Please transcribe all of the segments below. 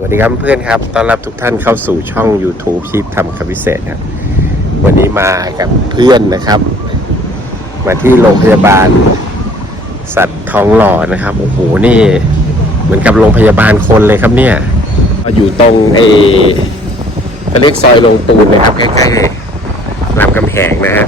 สวัสดีครับเพื่อนครับ ต้อนรับทุกท่านเข้าสู่ช่อง YouTube ชีพทำคำพิเศษครับ วันนี้มากับเพื่อนนะครับ มาที่โรงพยาบาล สัตว์ทองหล่อนะครับ โอ้โห นี่ เหมือนกับโรงพยาบาลคนเลยครับเนี่ยก็อยู่ตรงไอ้เขาเรียกซอยลงตูนนะครับ ใกล้ๆรามคำแหงนะฮะ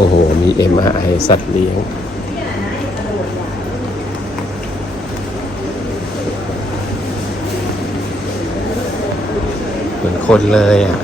โอ้โห มี MRI สัตว์เลี้ยง เหมือนคนเลยอะ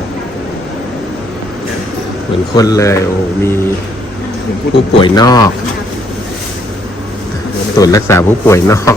เหมือนคนเลย โอ้มีผู้ป่วยนอก ตรวจรักษาผู้ป่วยนอก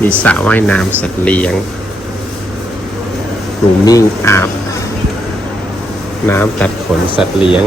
มีสระว่ายน้ำสัตว์เลี้ยงหนูมิ่งอาบ น้ำตัดขนสัตว์เลี้ยง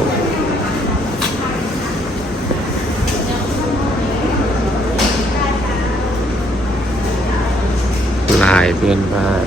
ลายเพื่อนบ้าน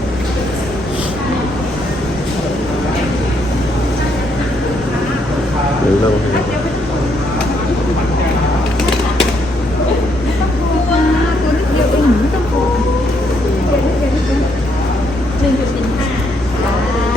หรือเราหนึ่งจุดหนึ่งห้า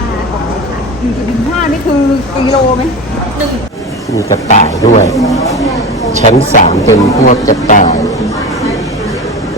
หนึ่งจุดหนึ่งห้านี่คือกิโลไหมหนึ่งมีกระต่ายด้วย ชั้นสามเป็นพวกกระต่าย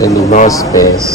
Animal Space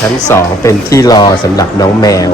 ชั้นสองเป็นที่รอสำหรับน้องแมว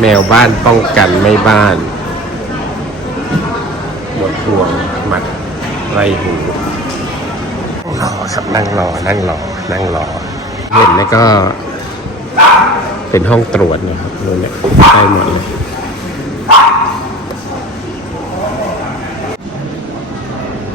แมวบ้านป้องกันไม่บ้านหมดห่วงหมัดไรหูรอครับนั่งรอนั่งรอนั่งรอ เห็นแล้วก็ เป็นห้องตรวจนะครับนู่นเนี่ยได้หมดเลย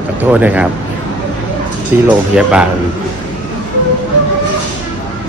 ขอโทษนะครับ ที่โรงพยาบาล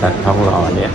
ตัดท้องหล่อเนี่ย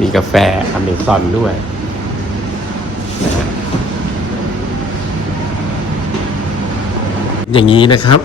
มีกาแฟอเมซอนด้วยนะอย่างนี้นะครับ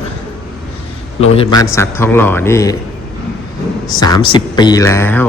โรงพยาบาลสัตว์ทองหล่อนี่ 30 ปีแล้ว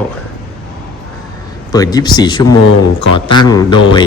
เปิด 24 ชั่วโมงก่อตั้งโดย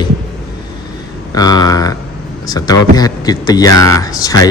สัตวแพทย์กิตยาชัย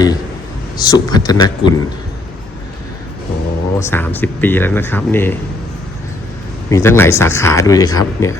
สุพัฒนกุล สามสิบปีแล้วนะครับนี่มีตั้งหลายสาขาดูสิครับ เนี่ย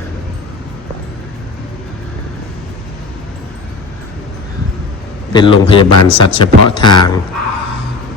เป็นโรงพยาบาลสัตว์เฉพาะทาง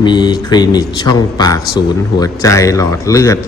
มีคลินิกช่องปากศูนย์ หัวใจหลอดเลือด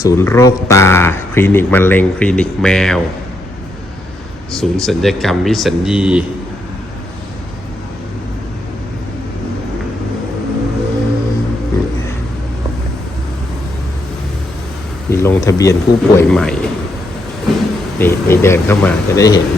ศูนย์โรคตา คลินิกมะเร็ง คลินิกแมว ศูนย์สัญญกรรมวิสัญญี มีลงทะเบียนผู้ป่วยใหม่ นี่นี่เดินเข้ามาจะได้เห็น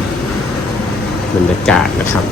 บรรยากาศนะครับ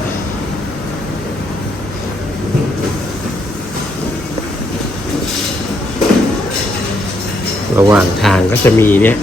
ระหว่างทางก็จะมีเนี่ย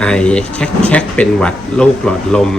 ไอแคกแคกเป็นหวัดโรคหลอดลม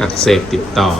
อักเสบติดต่อ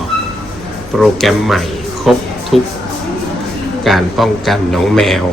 โปรแกรมใหม่ครบทุกการป้องกันน้องแมว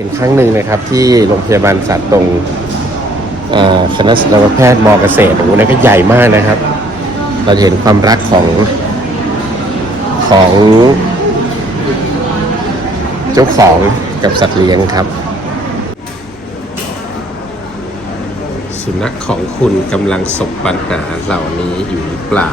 เห็นครั้งหนึ่งนะครับที่โรงพยาบาลสัตว์ตรงคณะสัตวแพทย์มอเกษตรโอ้โหนั่นก็ใหญ่มากนะครับ เราเห็นความรักของของเจ้าของกับสัตว์เลี้ยงครับ สุนัขของคุณกำลังสบปัญหาเหล่านี้อยู่หรือเปล่า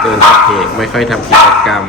เดินสะเพกไม่ค่อยทำกิจกรรม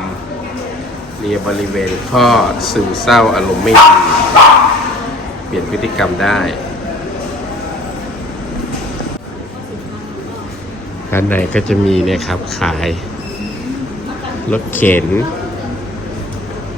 เลียบริเวณข้อซึมเศร้าอารมณ์ไม่ดีเปลี่ยนพฤติกรรมได้ด้านในก็จะมีเนี่ยครับ ขายรถเข็น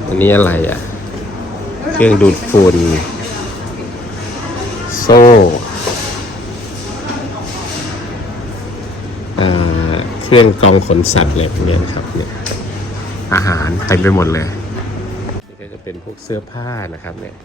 อันนี้อะไรอะ เครื่องดูดฝุ่น โซ่เครื่องกรองขนสัตว์อะไรพวกนี้ครับเนี่ย อาหารเต็มไปหมดเลยนี่ก็จะเป็นพวกเสื้อผ้านะครับเนี่ย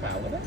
เปล่าก็ได้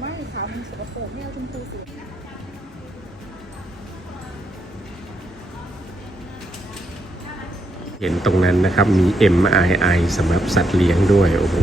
ไม่ขาวมันสกปรกไม่เอาชมพูสีเห็นตรงนั้นนะครับมี MRI สำหรับสัตว์เลี้ยงด้วย โอ้โห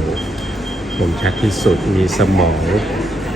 ผมชัดที่สุดมีสมอง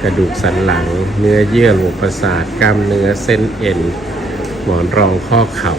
กระดูกสันหลัง เนื้อเยื่อหัวประสาทกล้ามเนื้อเส้นเอ็น หมอนรองข้อเข่า